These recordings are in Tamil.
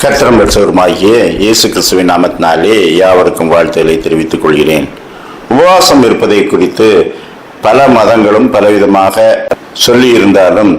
கத்திரம் பெற்றவருமாகிய இயேசு கிறிஸ்துவின் நாமத்தினாலே யாவருக்கும் வாழ்த்துக்களை தெரிவித்துக் கொள்கிறேன். உபவாசம் இருப்பதை குறித்து பல மதங்களும் பலவிதமாக சொல்லி இருந்தாலும்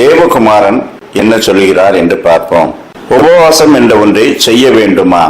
தேவகுமாரன் என்ன சொல்லுகிறார் என்று பார்ப்போம். உபவாசம் என்ற ஒன்றை செய்ய வேண்டுமா?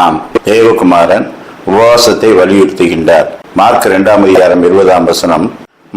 ஆம் தேவகுமாரன் உபவாசத்தை வலியுறுத்துகின்றார். மார்க் இரண்டாம் அதிகாரம் இருபதாம் வசனம்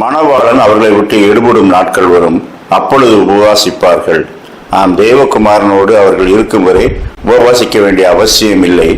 மணவாளன் அவர்களை விட்டு எடுபடும் நாட்கள் வரும் அப்பொழுது உபவாசிப்பார்கள். ஆம் தேவகுமாரனோடு அவர்கள் இருக்கும் வரை உபவாசிக்க வேண்டிய அவசியம் இல்லை.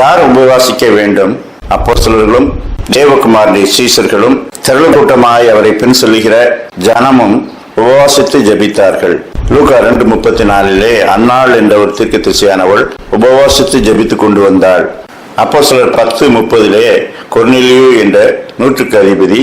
யார் உபவாசிக்க வேண்டும்? அப்போ சிலர்களும் தேவகுமாரனுடைய சீசர்களும் திரள் கூட்டமாய் அவரை பின் சொல்லுகிற ஜனமும் உபவாசித்து ஜெபித்தார்கள். லூகா ரெண்டு முப்பத்தி நாலிலே அன்னாள் என்ற ஒரு தீர்க்க திசையானவள் உபவாசித்து ஜெபித்துக் கொண்டு வந்தாள். அப்போ சிலர் பத்து முப்பதிலே கொர்னிலியோ என்ற நூற்றுக்கு அதிபதி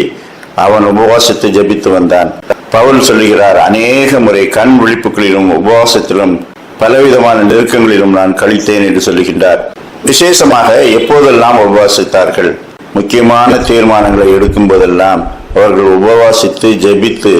அவன் உபவாசித்து ஜெபித்து வந்தான். பவுல் சொல்லுகிறார் அநேக முறை கண் விழிப்புகளிலும் உபவாசத்திலும் பலவிதமான நெருக்கங்களிலும் நான் கழித்தேன் என்று சொல்லுகின்றார். விசேஷமாக எப்போதெல்லாம் உபவாசித்தார்கள்? முக்கியமான தீர்மானங்களை எடுக்கும் போதெல்லாம் அவர்கள் உபவாசித்து ஜெபித்து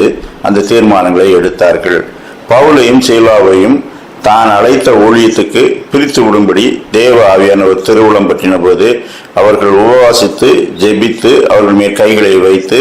அந்த தீர்மானங்களை எடுத்தார்கள். பவுலையும் சீலாவையும் தான் அழைத்த ஊழியத்துக்கு பிரித்து விடும்படி தேவ ஆவியானவர் திருவுளம் பற்றின போது அவர்கள் உபவாசித்து ஜெபித்து அவர்கள் மேல் கைகளை வைத்து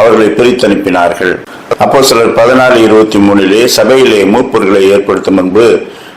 அவர்களை பிரித்தனுப்பினார்கள். அப்போ சிலர் பதினாலு இருபத்தி மூணிலே சபையிலே மூப்பர்களை ஏற்படுத்தும் முன்பு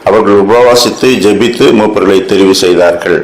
அவர்கள் உபவாசித்து ஜெபித்து மூப்பர்களை தெரிவு செய்தார்கள்.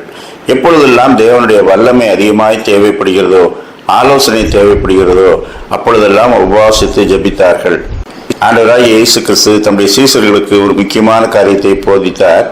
எப்பொழுதெல்லாம் தேவனுடைய வல்லமை அதிகமாய் தேவைப்படுகிறதோ ஆலோசனை தேவைப்படுகிறதோ அப்பொழுதெல்லாம் உபவாசித்து ஜெபித்தார்கள். ஆண்டவராய் இயேசு கிறிஸ்து தம்முடைய சீசர்களுக்கு ஒரு முக்கியமான காரியத்தை போதித்தார்.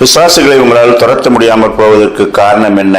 பிசாசுகளை உங்களால் துரத்த முடியாமல் போவதற்கு காரணம் என்ன?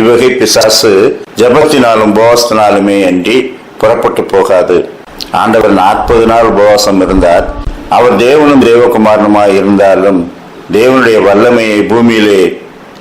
இவ்வகை பிசாசு ஜபத்தினாலும் உபவாசத்தினாலுமே அன்றி புறப்பட்டு போகாது. ஆண்டவர் நாற்பது நாள் உபவாசம் இருந்தார். அவர் தேவனும் தேவகுமாரனுமாய் இருந்தாலும் தேவனுடைய வல்லமையை பூமியிலே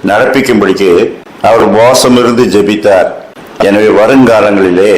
நடப்பிக்கும்படிக்கு அவர் உபவாசம் இருந்து ஜெபித்தார். எனவே வருங்காலங்களிலே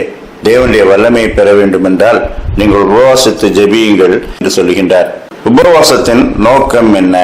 தேவனுடைய வல்லமையை பெற வேண்டும் என்றால் நீங்கள் உபவாசித்து ஜெபியுங்கள் என்று சொல்லுகின்றார் உபவாசத்தின் நோக்கம் என்ன?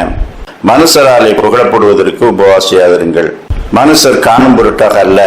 மனுஷராலே புகழப்படுவதற்கு உபவாசியாதிருங்கள். மனுஷர் காணும் பொருட்டாக அல்ல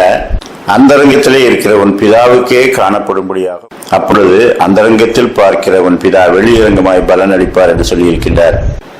அந்தரங்கத்திலே இருக்கிற உன் பிதாவுக்கே காணப்படும்படியாக. அப்பொழுது அந்தரங்கத்தில் பார்க்கிற உன் பிதா வெளியரங்கமாய் பலன் அளிப்பார் என்று சொல்லியிருக்கின்றார்.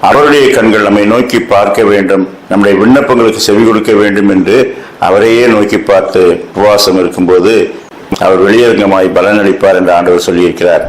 அவருடைய கண்கள் நம்மை நோக்கி பார்க்க வேண்டும். நம்முடைய விண்ணப்பங்களுக்கு செவி கொடுக்க வேண்டும் என்று அவரையே நோக்கி பார்த்து உபவாசம் இருக்கும்போது அவர் வெளியரங்கமாய் பலன் அளிப்பார் என்று ஆண்டவர் சொல்லியிருக்கிறார்.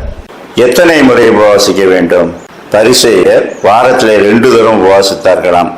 எத்தனை முறை உபவாசிக்க வேண்டும்? பரிசெயர் வாரத்திலே ரெண்டு தரம் உபவாசித்தார்களாம்.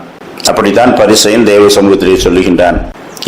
அப்படித்தான் பரிசையன் தேவ சமூகத்திலே சொல்லுகின்றான்.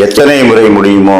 எத்தனை முறை முடியுமோ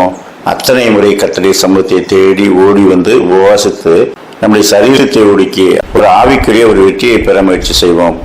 அத்தனை முறை கத்தனை சமூகத்தை தேடி ஓடி வந்து உபவாசித்து நம்முடைய சரீரத்தை ஒடுக்கி ஒரு ஆவிக்குரிய ஒரு வெற்றியை பெற முயற்சி செய்வோம்.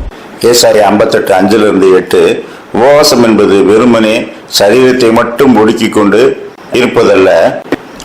ஏசாய ஐம்பத்தெட்டு அஞ்சிலிருந்து எட்டு. உபவாசம் என்பது வெறுமனே சரீரத்தை மட்டும் ஒடுக்கி கொண்டு இருப்பதல்ல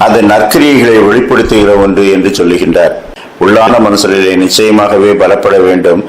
அது நற்கிரியைகளை வெளிப்படுத்துகிற ஒன்று என்று சொல்லுகின்றார். உள்ளான மனுஷரிலே நிச்சயமாகவே பலப்பட வேண்டும்.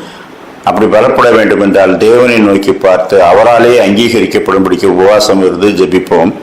அப்படி பலப்பட வேண்டும் என்றால் தேவனை நோக்கி பார்த்து அவராலே அங்கீகரிக்கப்படும்படிக்கு உபவாசம் இருந்து ஜெபிப்போம்.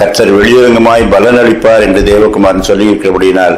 கர்த்தர் வெளியரங்கமாய் பலன் அளிப்பார் என்று தேவகுமாரன் சொல்லியிருக்கிறபடியினால்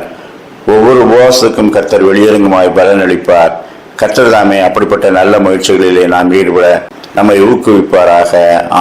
ஒவ்வொரு உபவாசத்துக்கும் கர்த்தர் வெளியரங்கமாய் பலன் அளிப்பார் கர்த்தர் தாமே அப்படிப்பட்ட நல்ல முயற்சிகளிலே நாம் ஈடுபட நம்மை ஊக்குவிப்பாராக.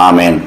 ஆமேன்.